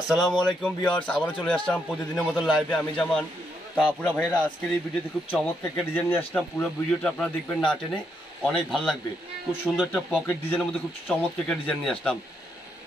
আসসালামু আলাইকুম বিয়ার্স আবারও চলে আসলাম প্রতিদিনের মতো লাইভে আমি জামান। তা পুরা ভাইয়েরা, আজকের এই ভিডিওতে খুব চমৎকার একটা ডিজাইন নিয়ে আসলাম। পুরো ভিডিওটা আপনারা দেখবেন না টেনে, অনেক ভালো লাগবে। খুব সুন্দর একটা পকেট ডিজাইনের মধ্যে খুব চমৎকার একটা ডিজাইন নিয়ে আসলাম।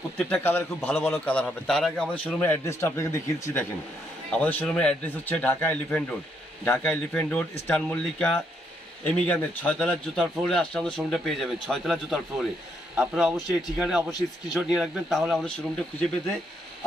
প্রত্যেকটা কালার খুব ভালো ভালো কালার হবে। তার আগে আমাদের শোরুমের অ্যাড্রেসটা আপনাকে দেখিয়ে দিচ্ছি, দেখেন। আমাদের শোরুমের অ্যাড্রেস হচ্ছে Dhaka elephant road. Dhaka elephant road eastern Mallika এমিগ্রামের ছয়তলার জুতার ফ্লোরে আসলে আমাদের শোরুমটা পেয়ে যাবেন ছয়তলার জুতার ফ্লোরে আপনারা অবশ্যই এই ঠিকানায় অবশ্যই স্ক্রিনশট নিয়ে রাখবেন, তাহলে আমাদের শোরুমটা খুঁজে পেতে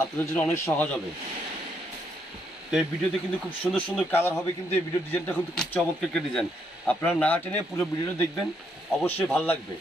আপনাদের জন্য অনেক সহজ হবে। তো এই ভিডিওতে কিন্তু খুব সুন্দর সুন্দর কালার হবে, কিন্তু এই ভিডিও ডিজাইনটা কিন্তু খুব চমৎকার একটা ডিজাইন আপনারা না টেনে পুরো ভিডিওটা দেখবেন, অবশ্যই ভালো লাগবে।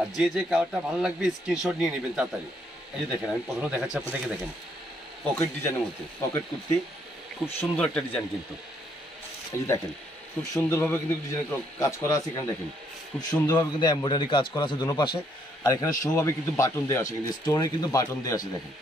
আর যে যে কালারটা ভালো লাগবে স্ক্রিনশট নিয়ে নেবেন তাড়াতাড়ি। এই যে দেখেন, আমি প্রথমে দেখাচ্ছি আপনাদেরকে, দেখেন। পকেট ডিজাইনের মধ্যে পকেট কুর্তি, খুব সুন্দর একটা ডিজাইন কিন্তু। এই যে দেখেন খুব সুন্দরভাবে কিন্তু ডিজাইন কাজ করা আছে এখানে দেখেন। খুব সুন্দরভাবে কিন্তু এম্ব্রয়ডারি কাজ করা আছে দোনো পাশে। আর এখানে শোভাবে কিন্তু বাটন দেওয়া আছে, কিন্তু স্টোনে কিন্তু বাটন দেওয়া আছে দেখেন।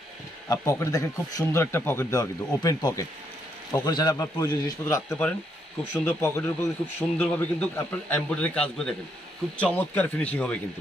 আর পকেটে দেখেন খুব সুন্দর একটা পকেট দেওয়া কিন্তু ওপেন পকেট পকেটে ছাড়া আপনার প্রয়োজন জিনিসপত্র রাখতে পারেন। খুব সুন্দর পকেটের উপর খুব সুন্দরভাবে কিন্তু আপনার এমব্রয়ডারি কাজগুলো দেখেন। খুব চমৎকার ফিনিশিং হবে কিন্তু।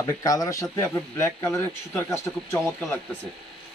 আপনি কালারের সাথে আপনার ব্ল্যাক কালারের সুতার কাজটা খুব চমৎকার লাগতেছে।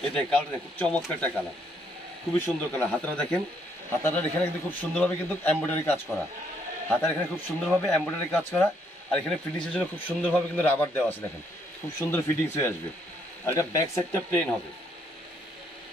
এটাই কালারটা খুব চমৎকার একটা কালার খুবই সুন্দর কালার হাতাটা দেখেন হাতাটার এখানে কিন্তু খুব সুন্দরভাবে কিন্তু এমব্রয়ডারি কাজ করা। হাতার এখানে খুব সুন্দরভাবে এমব্রয়ডারি কাজ করা। আর এখানে ফিটিংসের জন্য খুব সুন্দরভাবে কিন্তু রাবার দেওয়া আছে দেখেন। খুব সুন্দর ফিটিংস হয়ে আসবে। আর এটা ব্যাক সাইডটা প্লেন হবে।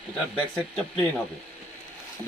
এটার ব্যাক সাইডটা প্লেন হবে।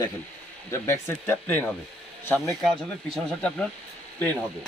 দেখেন, এটা ব্যাক সাইডটা প্লেন হবে। সামনে কাজ হবে, পিছনের সাইডটা আপনার প্লেন হবে।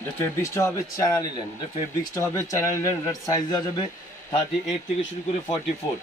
এটা ফেব্রিক্সটা হবে চ্যানেল ইলেন এটা ফেব্রিক্সটা হবে চ্যানেল ইলেন এটার সাইজ দেওয়া যাবে থার্টি এইট থেকে শুরু করে ফর্টি ফোর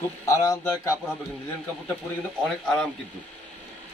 খুব আরামদায়ক কাপড় হবে কিন্তু। লিলেন কাপড়টা পরে কিন্তু অনেক আরাম কিন্তু।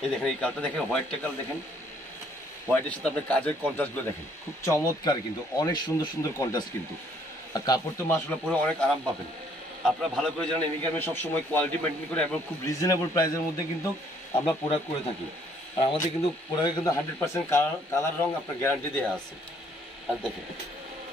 এই দেখেন, এই কালারটা দেখেন হোয়াইটটা কালার দেখেন। হোয়াইটের সাথে আপনার কাজের কন্ট্রাস্টগুলো দেখেন। খুব চমৎকার কিন্তু, অনেক সুন্দর সুন্দর কন্ট্রাস্ট কিন্তু। আর কাপড় তো মাসগুলো পরে অনেক আরাম পাবেন। আপনারা ভালো করে জানেন এমিগ্রামে সবসময় কোয়ালিটি মেনটেন করে এবং খুব রিজনেবল প্রাইসের মধ্যে কিন্তু আমরা প্রোডাক্ট করে থাকি। আর আমাদের কিন্তু প্রোডাক্টে কিন্তু হান্ড্রেড পার্সেন্ট কালার কালার রং আপনার গ্যারান্টি দেওয়া আছে। আর দেখেন,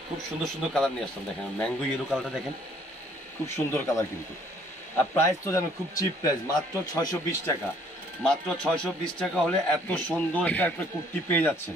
খুব সুন্দর সুন্দর কালার নিয়ে আসতাম দেখেন ম্যাঙ্গো ইয়েলো কালারটা দেখেন। খুব সুন্দর কালার কিন্তু। আর প্রাইস তো জানো খুব চিপ প্রাইস মাত্র ছয়শো বিশ টাকা। মাত্র ছয়শো বিশ টাকা হলে এত সুন্দর একটা একটা কুর্তি পেয়ে যাচ্ছেন।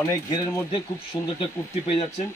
অনেক ঘেরের মধ্যে খুব সুন্দর একটা কুর্তি পেয়ে যাচ্ছেন,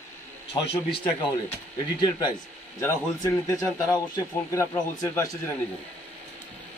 ছয়শো বিশ টাকা হলে। রিটেল প্রাইস যারা হোলসেল নিতে চান তারা অবশ্যই ফোন করে আপনারা হোলসেল প্রাইসটা জেনে নেবেন।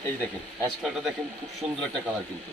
এই দেখেন অ্যাশ কালারটা দেখেন, খুব সুন্দর একটা কালার কিন্তু।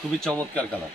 খুবই চমৎকার কালার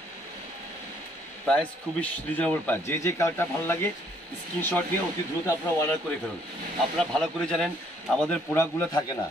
প্রাইস খুবই রিজনেবল প্রাইস যে যে কালারটা ভালো লাগে স্ক্রিনশট নিয়ে অতি দ্রুত আপনারা অর্ডার করে ফেলুন। আপনারা ভালো করে জানেন, আমাদের প্রোডাক্টগুলো থাকে না।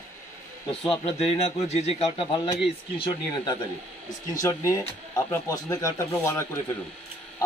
তো সো আপনার দেরি না করে যে যে কালারটা ভালো লাগে স্ক্রিনশট নিয়ে নেন তাড়াতাড়ি। স্ক্রিনশট নিয়ে আপনার পছন্দের কালারটা আপনারা অর্ডার করে ফেলুন।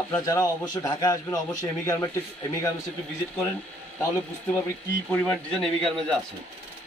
আপনারা যারা অবশ্যই ঢাকায় আসবেন, অবশ্যই এমি গার্মেন্ট এমি গার্মেন্টস একটু ভিজিট করেন। তাহলে বুঝতে পারবেন কী পরিমাণ ডিজাইন এমি গার্মেন্টে আছে।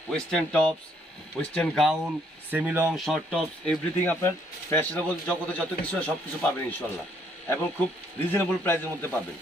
Western tops western gown semi long short tops everything আপনার ফ্যাশনেবল জগতে যত কিছু সব কিছু পাবেন ইনশাল্লাহ এবং খুব রিজনেবল প্রাইসের মধ্যে পাবেন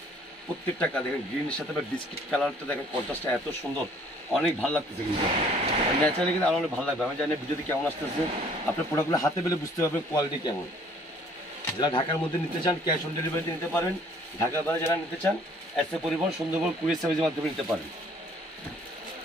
প্রত্যেকটা কালার দেখেন গ্রিনের সাথে আপনার বিস্কিট কালারটা দেখেন কন্ট্রাস্টটা এত সুন্দর। অনেক ভালো লাগতেছে কিন্তু। ন্যাচারালি কিন্তু আরও অনেক ভালো লাগবে। আমি জানি ভিডিওতে কেমন আসতেছে। আপনার প্রোডাক্টগুলো হাতে পেলে বুঝতে পারবেন কোয়ালিটি কেমন। যারা ঢাকার মধ্যে নিতে চান ক্যাশ অন ডেলিভারিতে নিতে পারেন। ঢাকার বাইরে যারা নিতে চান, এসে পরিবহন সুন্দরবন কুরিয়ার সার্ভিসের মাধ্যমে নিতে পারেন।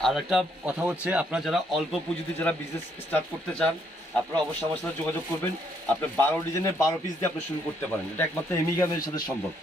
আর একটা কথা হচ্ছে, আপনারা যারা অল্প পুঁজিতে যারা বিজনেস স্টার্ট করতে চান আপনারা অবশ্যই আমার সাথে যোগাযোগ করবেন। আপনি বারো ডিজাইনের বারো পিস দিয়ে আপনি শুরু করতে পারেন। এটা একমাত্র এমিগামের সাথে সম্ভব।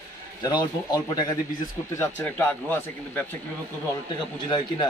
যারা অল্প অল্প টাকা দিয়ে বিজনেস করতে চাচ্ছেন, একটা আগ্রহ আছে, কিন্তু ব্যবসা কীভাবে করবে, অনেক টাকা পুঁজি লাগে কিনা,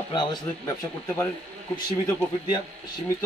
আপনারা আমাদের সাথে ব্যবসা করতে পারেন। খুব সীমিত প্রফিট দিয়ে, সীমিত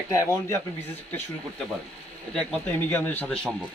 একটা অ্যামাউন্ট দিয়ে আপনি বিজনেস একটা শুরু করতে পারেন। এটা একমাত্র এমিগামের সাথে সম্ভব।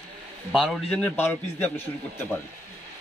বারো ডিজাইনের বারো পিস দিয়ে আপনি শুরু করতে পারেন।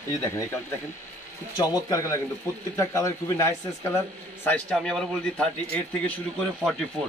এই যে দেখেন, এই কালারটা দেখেন। খুব চমৎকার কালার কিন্তু। প্রত্যেকটা কালার খুবই নাইস সাইজ কালার সাইজটা আমি আবার বলে দিই থার্টি এইট থেকে শুরু করে ফর্টি ফোর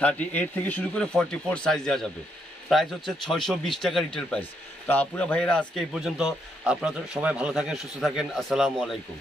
থার্টি এইট থেকে শুরু করে ফর্টি ফোর সাইজ দেওয়া যাবে। প্রাইস হচ্ছে ছয়শো বিশ টাকা রিটেল প্রাইস তো আপুরা ভাইয়েরা, আজকে এই পর্যন্ত আপনারা সবাই ভালো থাকেন, সুস্থ থাকেন। আসসালামু আলাইকুম।